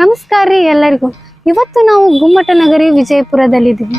ನಮಸ್ಕಾರ ರೀ ಎಲ್ಲರಿಗೂ. ಇವತ್ತು ನಾವು ಗುಮ್ಮಟ ನಗರಿ ವಿಜಯಪುರದಲ್ಲಿದ್ದೀವಿ.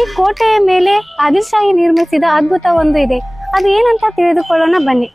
ಈ ಕೋಟೆಯ ಮೇಲೆ ಆದಿಶಾಹಿ ನಿರ್ಮಿಸಿದ ಅದ್ಭುತ ಒಂದು ಇದೆ. ಅದು ಏನಂತ ತಿಳಿದುಕೊಳ್ಳೋಣ ಬನ್ನಿ.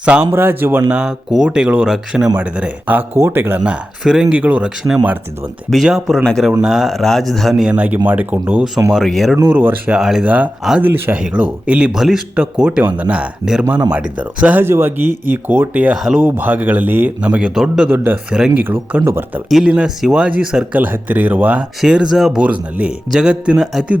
ಸಾಮ್ರಾಜ್ಯವನ್ನ ಕೋಟೆಗಳು ರಕ್ಷಣೆ ಮಾಡಿದರೆ ಆ ಕೋಟೆಗಳನ್ನ ಫಿರಂಗಿಗಳು ರಕ್ಷಣೆ ಮಾಡ್ತಿದ್ವಂತೆ. ಬಿಜಾಪುರ ನಗರವನ್ನ ರಾಜಧಾನಿಯನ್ನಾಗಿ ಮಾಡಿಕೊಂಡು ಸುಮಾರು ಎರಡ್ನೂರು ವರ್ಷ ಆಳಿದ ಆದಿಲ್ ಶಾಹಿಗಳು ಇಲ್ಲಿ ಬಲಿಷ್ಠ ಕೋಟೆಯೊಂದನ್ನ ನಿರ್ಮಾಣ ಮಾಡಿದ್ದರು. ಸಹಜವಾಗಿ ಈ ಕೋಟೆಯ ಹಲವು ಭಾಗಗಳಲ್ಲಿ ನಮಗೆ ದೊಡ್ಡ ದೊಡ್ಡ ಫಿರಂಗಿಗಳು ಕಂಡು ಬರ್ತವೆ ಇಲ್ಲಿನ ಶಿವಾಜಿ ಸರ್ಕಲ್ ಹತ್ತಿರ ಇರುವ ಶೇರ್ಜಾ ಬೋರ್ಜ್ನಲ್ಲಿ ಜಗತ್ತಿನ ಅತಿ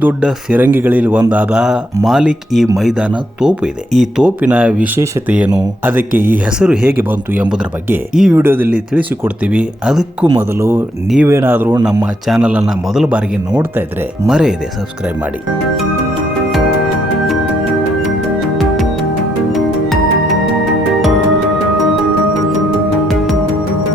ದೊಡ್ಡ ಫಿರಂಗಿಗಳಲ್ಲಿ ಒಂದಾದ ಮಾಲಿಕ್ ಈ ಮೈದಾನ ತೋಪು ಇದೆ. ಈ ತೋಪಿನ ವಿಶೇಷತೆ ಏನು? ಅದಕ್ಕೆ ಈ ಹೆಸರು ಹೇಗೆ ಬಂತು ಎಂಬುದರ ಬಗ್ಗೆ ಈ ವಿಡಿಯೋದಲ್ಲಿ ತಿಳಿಸಿಕೊಡ್ತೀವಿ. ಅದಕ್ಕೂ ಮೊದಲು ನೀವೇನಾದರೂ ನಮ್ಮ ಚಾನಲನ್ನು ಮೊದಲ ಬಾರಿಗೆ ನೋಡ್ತಾ ಇದ್ರೆ ಮರೆಯದೆ ಸಬ್ಸ್ಕ್ರೈಬ್ ಮಾಡಿ.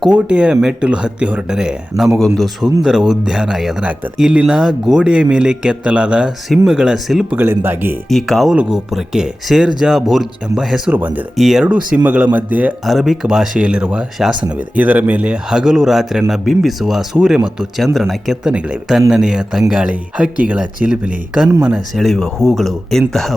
ಕೋಟೆಯ ಮೆಟ್ಟಿಲು ಹತ್ತಿ ಹೊರಟರೆ ನಮಗೊಂದು ಸುಂದರ ಉದ್ಯಾನ ಎದುರಾಗ್ತದೆ. ಇಲ್ಲಿನ ಗೋಡೆಯ ಮೇಲೆ ಕೆತ್ತಲಾದ ಸಿಂಹಗಳ ಶಿಲ್ಪಗಳಿಂದಾಗಿ ಈ ಕಾವಲು ಗೋಪುರಕ್ಕೆ ಶೇರ್ಜಾ ಬುರ್ಜ್ ಎಂಬ ಹೆಸರು ಬಂದಿದೆ. ಈ ಎರಡು ಸಿಂಹಗಳ ಮಧ್ಯೆ ಅರಬಿಕ್ ಭಾಷೆಯಲ್ಲಿರುವ ಶಾಸನವಿದೆ. ಇದರ ಮೇಲೆ ಹಗಲು ರಾತ್ರಿಯನ್ನ ಬಿಂಬಿಸುವ ಸೂರ್ಯ ಮತ್ತು ಚಂದ್ರನ ಕೆತ್ತನೆಗಳಿವೆ. ತನ್ನನೆಯ ತಂಗಾಳಿ, ಹಕ್ಕಿಗಳ ಚಿಲಿಪಿಲಿ, ಕಣ್ಮನ ಸೆಳೆಯುವ ಹೂಗಳು, ಇಂತಹ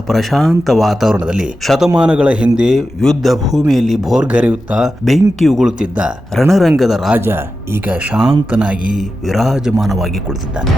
ಪ್ರಶಾಂತ ವಾತಾವರಣದಲ್ಲಿ ಶತಮಾನಗಳ ಹಿಂದೆ ಯುದ್ಧ ಭೂಮಿಯಲ್ಲಿ ಭೋರ್ಗರೆಯುತ್ತಾ ಬೆಂಕಿ ಉಗುಳುತ್ತಿದ್ದ ರಣರಂಗದ ರಾಜ ಈಗ ಶಾಂತನಾಗಿ ವಿರಾಜಮಾನವಾಗಿ ಕುಳಿತಿದ್ದಾನೆ.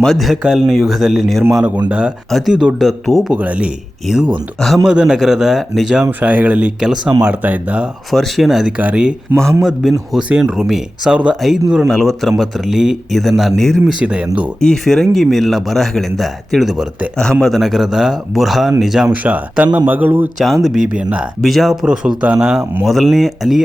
ಮಧ್ಯಕಾಲೀನ ಯುಗದಲ್ಲಿ ನಿರ್ಮಾಣಗೊಂಡ ಅತಿ ದೊಡ್ಡ ತೋಪುಗಳಲ್ಲಿ ಇದು ಒಂದು. ಅಹಮದ್ ನಗರದ ನಿಜಾಂ ಶಾಹಿಗಳಲ್ಲಿ ಕೆಲಸ ಮಾಡ್ತಾ ಇದ್ದ ಫರ್ಷಿಯನ್ ಅಧಿಕಾರಿ ಮೊಹಮ್ಮದ್ ಬಿನ್ ಹುಸೇನ್ ರುಮಿ ಸಾವಿರದ ಐದುನೂರ ನಲವತ್ತೊಂಬತ್ತರಲ್ಲಿ ಇದನ್ನ ನಿರ್ಮಿಸಿದ ಎಂದು ಈ ಫಿರಂಗಿ ಮೇಲಿನ ಬರಹಗಳಿಂದ ತಿಳಿದು ಬರುತ್ತೆ. ಅಹಮದ್ ನಗರದ ಬುರ್ಹಾನ್ ನಿಜಾಂ ಶಾ ತನ್ನ ಮಗಳು ಚಾಂದ್ ಬೀಬಿಯನ್ನ ಬಿಜಾಪುರ ಸುಲ್ತಾನ ಮೊದಲನೇ ಅಲಿ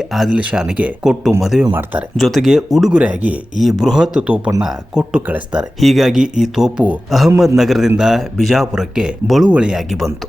ಆದಿಲ್ ಶಾನಿಗೆ ಕೊಟ್ಟು ಮದುವೆ ಮಾಡ್ತಾರೆ. ಜೊತೆಗೆ ಉಡುಗೊರೆಯಾಗಿ ಈ ಬೃಹತ್ ತೋಪನ್ನ ಕೊಟ್ಟು ಕಳಿಸ್ತಾರೆ. ಹೀಗಾಗಿ ಈ ತೋಪು ಅಹಮದ್ ನಗರದಿಂದ ಬಿಜಾಪುರಕ್ಕೆ ಬಳುವಳಿಯಾಗಿ ಬಂತು.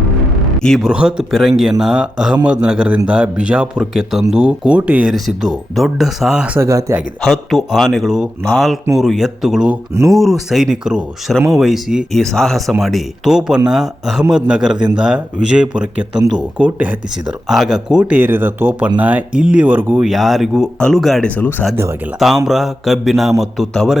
ಈ ಬೃಹತ್ ಪಿರಂಗಿಯನ್ನ ಅಹಮದ್ ನಗರದಿಂದ ಬಿಜಾಪುರಕ್ಕೆ ತಂದು ಕೋಟೆ ಏರಿಸಿದ್ದು ದೊಡ್ಡ ಸಾಹಸಗಾತಿ ಆಗಿದೆ. ಹತ್ತು ಆನೆಗಳು, ನಾಲ್ಕುನೂರು ಎತ್ತುಗಳು, ನೂರು ಸೈನಿಕರು ಶ್ರಮ ವಹಿಸಿ ಈ ಸಾಹಸ ಮಾಡಿ ತೋಪನ್ನ ಅಹಮದ್ ನಗರದಿಂದ ವಿಜಯಪುರಕ್ಕೆ ತಂದು ಕೋಟೆ ಹತ್ತಿಸಿದರು. ಆಗ ಕೋಟೆ ಏರಿದ ತೋಪನ್ನ ಇಲ್ಲಿವರೆಗೂ ಯಾರಿಗೂ ಅಲುಗಾಡಿಸಲು ಸಾಧ್ಯವಾಗಿಲ್ಲ. ತಾಮ್ರ ಕಬ್ಬಿನ ಮತ್ತು ತವರ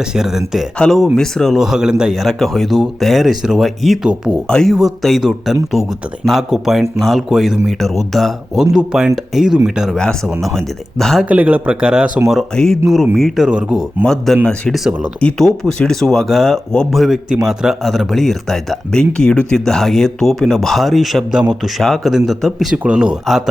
ಸೇರಿದಂತೆ ಹಲವು ಮಿಶ್ರ ಲೋಹಗಳಿಂದ ಎರಕ ಹೊಯ್ದು ತಯಾರಿಸಿರುವ ಈ ತೋಪು ಐವತ್ತೈದು ಟನ್ ತೂಗುತ್ತದೆ. ನಾಲ್ಕು ಪಾಯಿಂಟ್ ನಾಲ್ಕು ಐದು ಮೀಟರ್ ಉದ್ದ ಒಂದು ಪಾಯಿಂಟ್ ಐದು ಮೀಟರ್ ವ್ಯಾಸವನ್ನು ಹೊಂದಿದೆ. ದಾಖಲೆಗಳ ಪ್ರಕಾರ ಸುಮಾರು ಐದ್ನೂರು ಮೀಟರ್ ವರೆಗೂ ಮದ್ದನ್ನ ಸಿಡಿಸಬಲ್ಲದು. ಈ ತೋಪು ಸಿಡಿಸುವಾಗ ಒಬ್ಬ ವ್ಯಕ್ತಿ ಮಾತ್ರ ಅದರ ಬಳಿ ಇರ್ತಾ ಇದ್ದ. ಬೆಂಕಿ ಇಡುತ್ತಿದ್ದ ಹಾಗೆ ತೋಪಿನ ಭಾರಿ ಶಬ್ದ ಮತ್ತು ಶಾಖದಿಂದ ತಪ್ಪಿಸಿಕೊಳ್ಳಲು ಆತ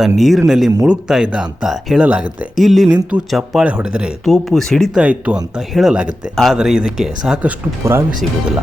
ನೀರಿನಲ್ಲಿ ಮುಳುಗ್ತಾ ಇದ್ದ ಅಂತ ಹೇಳಲಾಗುತ್ತೆ. ಇಲ್ಲಿ ನಿಂತು ಚಪ್ಪಾಳೆ ಹೊಡೆದರೆ ತೋಪು ಸಿಡಿತಾ ಇತ್ತು ಅಂತ ಹೇಳಲಾಗುತ್ತೆ. ಆದರೆ ಇದಕ್ಕೆ ಸಾಕಷ್ಟು ಪುರಾವೆ ಸಿಗುವುದಿಲ್ಲ.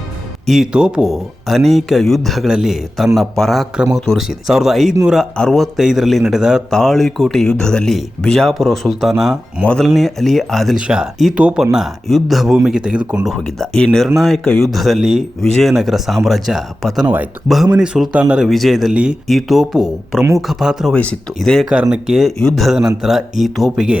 ಈ ತೋಪು ಅನೇಕ ಯುದ್ಧಗಳಲ್ಲಿ ತನ್ನ ಪರಾಕ್ರಮ ತೋರಿಸಿದೆ. ಸಾವಿರದ ಐದುನೂರ ಅರವತ್ತೈದರಲ್ಲಿ ನಡೆದ ತಾಳಿಕೋಟೆ ಯುದ್ಧದಲ್ಲಿ ಬಿಜಾಪುರ ಸುಲ್ತಾನ ಮೊದಲನೇ ಅಲಿ ಆದಿಲ್ ಶಾ ಈ ತೋಪನ್ನ ಯುದ್ಧ ಭೂಮಿಗೆ ತೆಗೆದುಕೊಂಡು ಹೋಗಿದ್ದ. ಈ ನಿರ್ಣಾಯಕ ಯುದ್ಧದಲ್ಲಿ ವಿಜಯನಗರ ಸಾಮ್ರಾಜ್ಯ ಪತನವಾಯಿತು. ಬಹಮನಿ ಸುಲ್ತಾನರ ವಿಜಯದಲ್ಲಿ ಈ ತೋಪು ಪ್ರಮುಖ ಪಾತ್ರ ವಹಿಸಿತ್ತು. ಇದೇ ಕಾರಣಕ್ಕೆ ಯುದ್ಧದ ನಂತರ ಈ ತೋಪಿಗೆ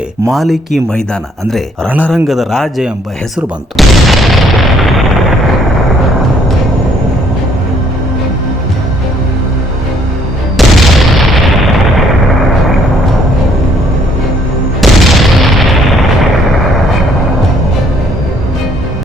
ಮಾಲಿಕಿ ಮೈದಾನ, ಅಂದ್ರೆ ರಣರಂಗದ ರಾಜ ಎಂಬ ಹೆಸರು ಬಂತು.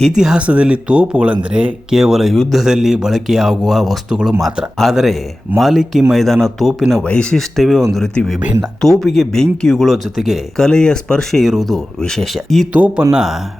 ಇತಿಹಾಸದಲ್ಲಿ ತೋಪುಗಳೆಂದರೆ ಕೇವಲ ಯುದ್ಧದಲ್ಲಿ ಬಳಕೆಯಾಗುವ ವಸ್ತುಗಳು ಮಾತ್ರ. ಆದರೆ ಮಾಲಿಕಿ ಮೈದಾನ ತೋಪಿನ ವೈಶಿಷ್ಟ್ಯವೇ ಒಂದು ರೀತಿ ವಿಭಿನ್ನ. ತೋಪಿಗೆ ಬೆಂಕಿಯುಗಳ ಜೊತೆಗೆ ಕಲೆಯ ಸ್ಪರ್ಶ ಇರುವುದು ವಿಶೇಷ. ಈ ತೋಪನ್ನ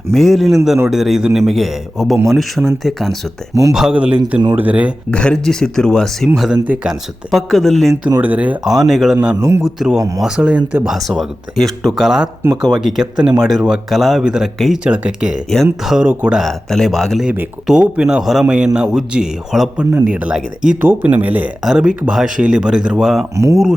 ಮೇಲಿನಿಂದ ನೋಡಿದರೆ ಇದು ನಿಮಗೆ ಒಬ್ಬ ಮನುಷ್ಯನಂತೆ ಕಾಣಿಸುತ್ತೆ. ಮುಂಭಾಗದಲ್ಲಿ ನಿಂತು ನೋಡಿದರೆ ಘರ್ಜಿಸುತ್ತಿರುವ ಸಿಂಹದಂತೆ ಕಾಣಿಸುತ್ತೆ. ಪಕ್ಕದಲ್ಲಿ ನಿಂತು ನೋಡಿದರೆ ಆನೆಗಳನ್ನ ನುಂಗುತ್ತಿರುವ ಮೊಸಳೆಯಂತೆ ಭಾಸವಾಗುತ್ತೆ. ಎಷ್ಟು ಕಲಾತ್ಮಕವಾಗಿ ಕೆತ್ತನೆ ಮಾಡಿರುವ ಕಲಾವಿದರ ಕೈ ಚಳಕಕ್ಕೆ ಎಂಥವರು ಕೂಡ ತಲೆ ಬಾಗಲೇಬೇಕು ತೋಪಿನ ಹೊರಮೈಯನ್ನ ಉಜ್ಜಿ ಹೊಳಪನ್ನ ನೀಡಲಾಗಿದೆ. ಈ ತೋಪಿನ ಮೇಲೆ ಅರಬಿಕ್ ಭಾಷೆಯಲ್ಲಿ ಬರೆದಿರುವ ಮೂರು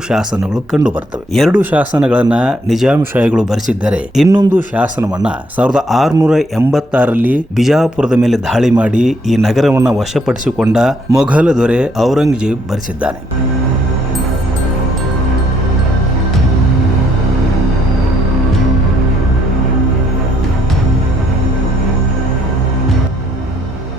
ಶಾಸನಗಳು ಕಂಡು ಬರ್ತವೆ ಎರಡು ಶಾಸನಗಳನ್ನ ನಿಜಾಮ್ ಶಾಹಿಗಳು ಬರೆಸಿದ್ದರೆ ಇನ್ನೊಂದು ಶಾಸನವನ್ನ ಸಾವಿರದ ಆರುನೂರ ಎಂಬತ್ತಾರರಲ್ಲಿ ಬಿಜಾಪುರದ ಮೇಲೆ ದಾಳಿ ಮಾಡಿ ಈ ನಗರವನ್ನ ವಶಪಡಿಸಿಕೊಂಡ ಮೊಘಲ ದೊರೆ ಔರಂಗಜೇಬ್ ಬರೆಸಿದ್ದಾನೆ.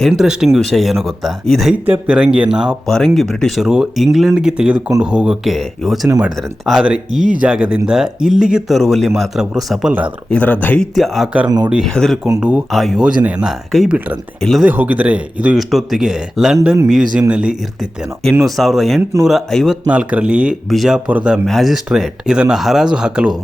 ಇಂಟ್ರೆಸ್ಟಿಂಗ್ ವಿಷಯ ಏನು ಗೊತ್ತಾ? ಈ ದೈತ್ಯ ಪಿರಂಗಿಯನ್ನ ಪರಂಗಿ ಬ್ರಿಟಿಷರು ಇಂಗ್ಲೆಂಡ್ಗೆ ತೆಗೆದುಕೊಂಡು ಹೋಗೋಕೆ ಯೋಚನೆ ಮಾಡಿದ್ರಂತೆ. ಆದರೆ ಈ ಜಾಗದಿಂದ ಇಲ್ಲಿಗೆ ತರುವಲ್ಲಿ ಮಾತ್ರ ಅವರು ಸಫಲರಾದರು. ಇದರ ದೈತ್ಯ ಆಕಾರ ನೋಡಿ ಹೆದರಿಕೊಂಡು ಆ ಯೋಜನೆಯನ್ನ ಕೈ ಬಿಟ್ರಂತೆ ಇಲ್ಲದೆ ಹೋಗಿದ್ರೆ ಇದು ಇಷ್ಟೊತ್ತಿಗೆ ಲಂಡನ್ ಮ್ಯೂಸಿಯಂ ನಲ್ಲಿ ಇರ್ತಿತ್ತೇನೋ. ಇನ್ನು ಸಾವಿರದ ಎಂಟುನೂರ ಐವತ್ನಾಲ್ಕರಲ್ಲಿ ಬಿಜಾಪುರದ ಮ್ಯಾಜಿಸ್ಟ್ರೇಟ್ ಇದನ್ನ ಹರಾಜು ಹಾಕಲು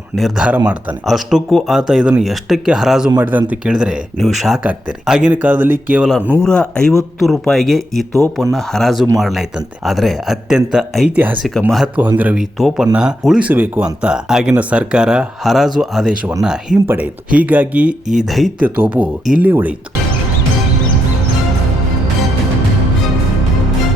ನಿರ್ಧಾರ ಮಾಡ್ತಾನೆ. ಅಷ್ಟಕ್ಕೂ ಆತ ಇದನ್ನು ಎಷ್ಟಕ್ಕೆ ಹರಾಜು ಮಾಡಿದೆ ಅಂತ ಕೇಳಿದ್ರೆ ನೀವು ಶಾಕ್ ಆಗ್ತೀರಿ. ಆಗಿನ ಕಾಲದಲ್ಲಿ ಕೇವಲ ನೂರ ಐವತ್ತು ರೂಪಾಯಿಗೆ ಈ ತೋಪನ್ನ ಹರಾಜು ಮಾಡಲಾಯ್ತಂತೆ. ಆದರೆ ಅತ್ಯಂತ ಐತಿಹಾಸಿಕ ಮಹತ್ವ ಹೊಂದಿರುವ ಈ ತೋಪನ್ನ ಉಳಿಸಬೇಕು ಅಂತ ಆಗಿನ ಸರ್ಕಾರ ಹರಾಜು ಆದೇಶವನ್ನ ಹಿಂಪಡೆಯಿತು. ಹೀಗಾಗಿ ಈ ದೈತ್ಯ ತೋಪು ಇಲ್ಲೇ ಉಳಿಯಿತು.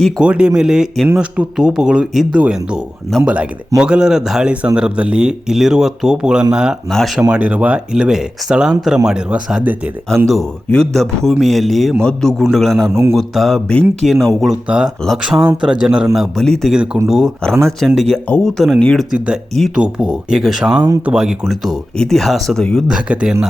ಈ ಕೋಟೆಯ ಮೇಲೆ ಇನ್ನಷ್ಟು ತೋಪುಗಳು ಇದ್ದವು ಎಂದು ನಂಬಲಾಗಿದೆ. ಮೊಘಲರ ದಾಳಿ ಸಂದರ್ಭದಲ್ಲಿ ಇಲ್ಲಿರುವ ತೋಪುಗಳನ್ನ ನಾಶ ಮಾಡಿರುವ ಇಲ್ಲವೇ ಸ್ಥಳಾಂತರ ಮಾಡಿರುವ ಸಾಧ್ಯತೆ ಇದೆ. ಅಂದು ಯುದ್ಧ ಭೂಮಿಯಲ್ಲಿ ಮದ್ದು ಗುಂಡುಗಳನ್ನ ನುಂಗುತ್ತಾ, ಬೆಂಕಿಯನ್ನ ಉಗುಳುತ್ತಾ ಲಕ್ಷಾಂತರ ಜನರನ್ನ ಬಲಿ ತೆಗೆದುಕೊಂಡು ರಣಚಂಡಿಗೆ ಔತನ ನೀಡುತ್ತಿದ್ದ ಈ ತೋಪು ಈಗ ಶಾಂತವಾಗಿ ಕುಳಿತು ಇತಿಹಾಸದ ಯುದ್ಧ ಕಥೆಯನ್ನ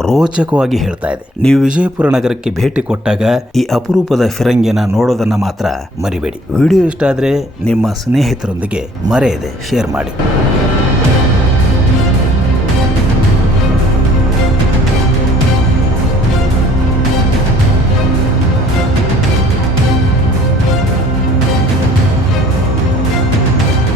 ರೋಚಕವಾಗಿ ಹೇಳ್ತಾ ಇದೆ. ನೀವು ವಿಜಯಪುರ ನಗರಕ್ಕೆ ಭೇಟಿ ಕೊಟ್ಟಾಗ ಈ ಅಪರೂಪದ ಫಿರಂಗಿಯನ್ನ ನೋಡೋದನ್ನ ಮಾತ್ರ ಮರಿಬೇಡಿ. ವಿಡಿಯೋ ಇಷ್ಟ ಆದರೆ ನಿಮ್ಮ ಸ್ನೇಹಿತರೊಂದಿಗೆ ಮರೆಯದೆ ಶೇರ್ ಮಾಡಿ.